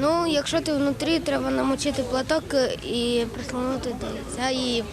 Ну, якщо ти внутрі, треба намочити платок і прислонути до лиця і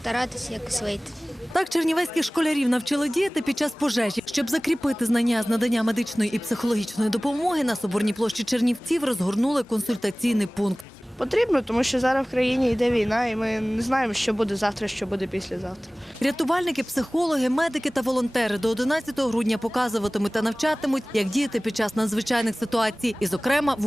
старатися якось вийти. Так чернівецьких школярів навчили діяти під час пожежі. Щоб закріпити знання з надання медичної і психологічної допомоги, на Соборній площі Чернівців розгорнули консультаційний пункт. Потрібно, тому що зараз в країні йде війна, і ми не знаємо, що буде завтра, що буде післязавтра. Рятувальники, психологи, медики та волонтери до 11 грудня показуватимуть та навчатимуть, як діяти під час надзвичайних ситуацій, і, зокрема, в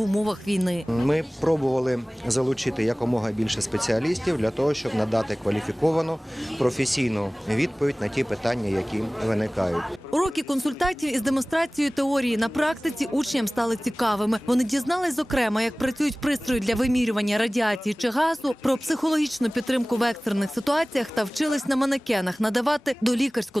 умовах війни. Ми пробували залучити якомога більше спеціалістів для того, щоб надати кваліфіковану професійну відповідь на ті питання, які виникають. Уроки консультацій із демонстрацією теорії на практиці учням стали цікавими. Вони дізнались, зокрема, як працюють пристрої для вимірювання радіації чи газу, про психологічну підтримку в екстрених ситуаціях та вчились на манекенах надавати долікарську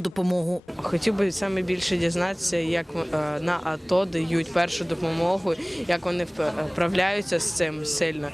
допомогу. Хотів би саме більше дізнатися, як е, на АТО дають першу допомогу, як вони вправляються з цим сильно.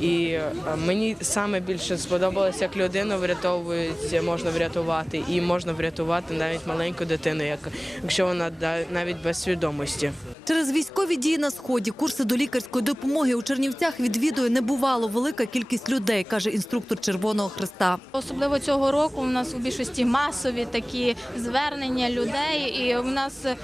І е, мені саме більше сподобалось, як людину врятовують, можна врятувати, і можна врятувати навіть маленьку дитину, як якщо вона да- навіть без свідомості. Через військові дії на сході курси до лікарської допомоги у Чернівцях відвідує небувало велика кількість людей, каже інструктор Червоного Христа. Особливо цього року у нас у більшості масові такі звернення людей, і у нас е,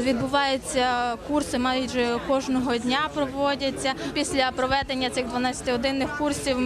відбуваються курси майже кожного дня проводяться. Після проведення цих 12-годинних курсів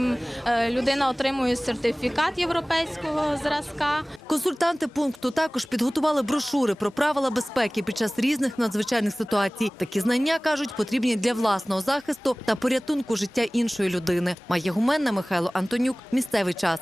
е, людина отримує сертифікат європейського зразка. Консультанти пункту також підготували брошури про правила безпеки під час різних надзвичайних ситуацій. Такі знання кажуть потрібні для власного захисту та порятунку життя іншої людини. Має гуменна Михайло Антонюк. Місцевий час.